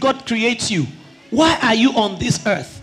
God create you? Why are you on this earth?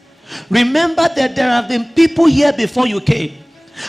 Remember that there have been people here before you came.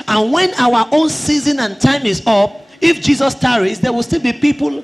And when our own season and time is up, if Jesus tarries, there will still be people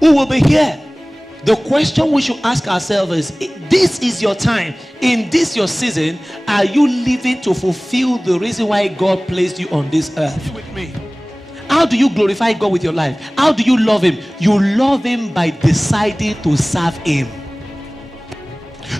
who will be here. The question we should ask ourselves is this is your time. In this your season, are you living to fulfill the reason why God placed you on this earth? With me. How do you glorify God with your life? How do you love Him? You love Him by deciding to serve Him.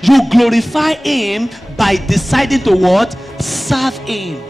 You glorify Him by deciding to what? Serve Him.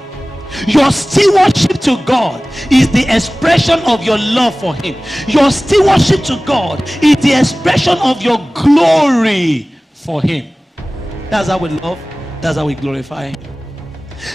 Your stewardship to God is the expression of your love for Him. Your stewardship to God is the expression of your glory for Him. That's how we love, that's how we glorify Him.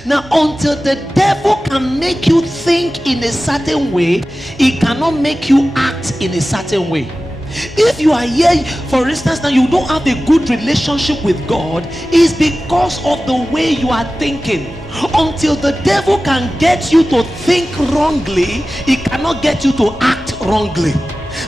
Now, until the devil can make you think in a certain way, he cannot make you act in a certain way. If you are here, for instance, now you don't have a good relationship with God, it's because of the way you are thinking. Until the devil can get you to think wrongly, he cannot get you to act wrongly.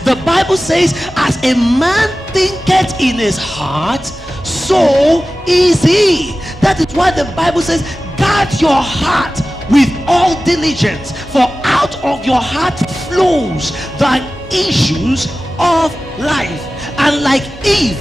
The Bible says, as a man thinketh in his heart, so is he. That is why the Bible says, guard your heart with all diligence, for out of your heart flows the issues of life. And like Eve,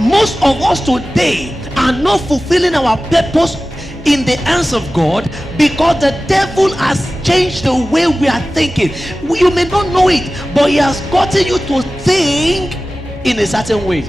most of us today are not fulfilling our purpose in the hands of God because the devil has changed the way we are thinking. You may not know it, but he has gotten you to think in a certain way.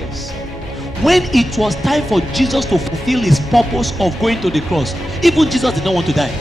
When it was time for Jesus to fulfill his purpose of going to the cross, even Jesus did not want to die.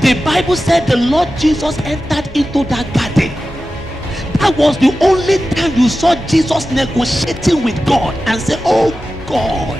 The Bible said the Lord Jesus entered into that garden. That was the only time you saw Jesus negotiating with God and say, Oh God,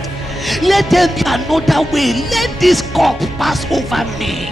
let there be another way. Let this cup pass over me.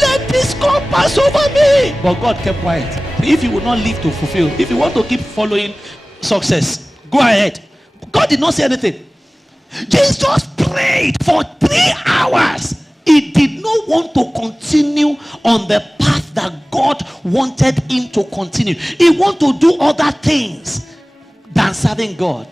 Let this cup pass over me. But God kept quiet. If you will not live to fulfill, if you want to keep following success, go ahead. God did not say anything. Jesus prayed for three hours. He did not want to continue on the path that God wanted him to continue. He wanted to do other things than serving God.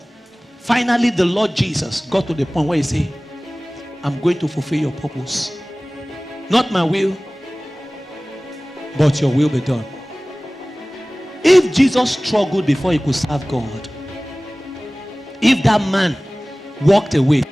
Finally, the Lord Jesus got to the point where he said, I'm going to fulfill your purpose. Not my will, but your will be done. If Jesus struggled before he could serve God, if that man walked away,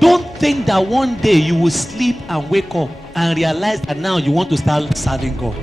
don't think that one day you will sleep and wake up and realize that now you want to start serving God.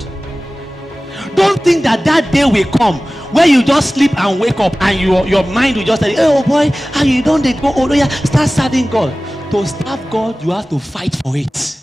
Don't think that that day will come where you just sleep and wake up and your, your mind will just say, oh boy, how you don't go, oh yeah, start serving God. To serve God, you have to fight for it.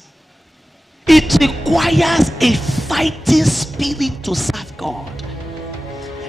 It requires a fighting spirit to serve God.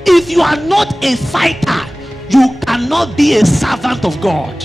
If you are not a fighter, you cannot be a servant of God.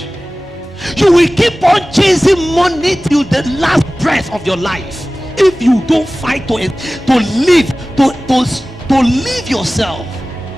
You will keep on chasing money till the last breath of your life. If you don't fight to, to live, to, to, to live yourself,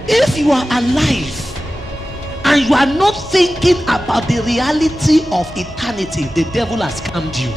if you are alive and you are not thinking about the reality of eternity, the devil has scammed you.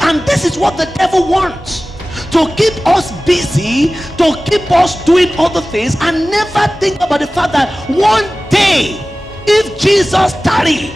And this is what the devil wants to keep us busy, to keep us doing other things, and never think about the fact that one day, if Jesus tarry,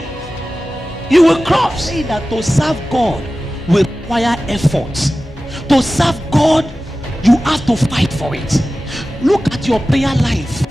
you will cross. Say that to serve God will require effort. To serve God, you have to fight for it. Look at your prayer life.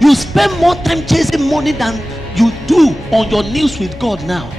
You spend more time chasing money than you do on your news with God now.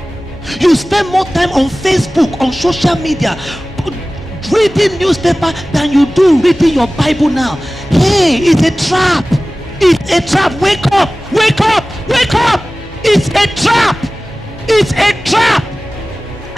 You spend more time on Facebook, on social media, reading newspaper than you do reading your Bible now. Hey, it's a trap. It's a trap. Wake up. Wake up. Wake up. It's a trap. It's a trap.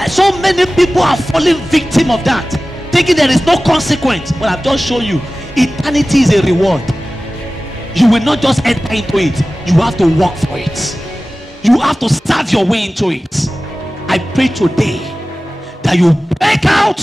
So many people are falling victim of that, thinking there is no consequence. But I've just shown you eternity is a reward. You will not just enter into it, you have to work for it. You have to serve your way into it. I pray today that you break out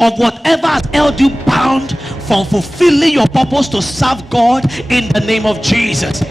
of whatever has held you bound from fulfilling your purpose to serve God in the name of Jesus.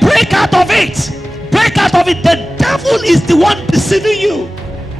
Break out of it. Break out of it. The devil is the one deceiving you.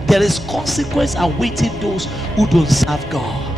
There is consequence awaiting those who don't serve God.